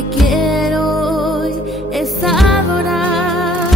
que quiero hoy es adorar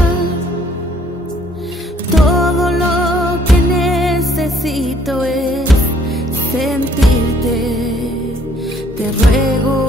todo lo que necesito es sentirte. Te ruego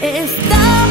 Está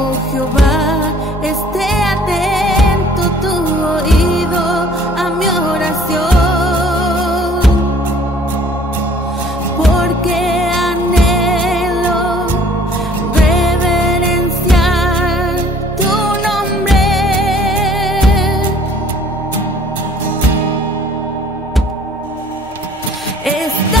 Está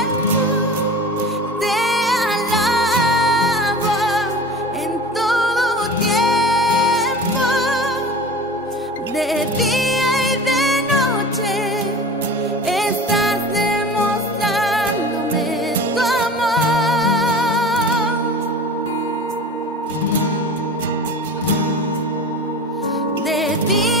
别。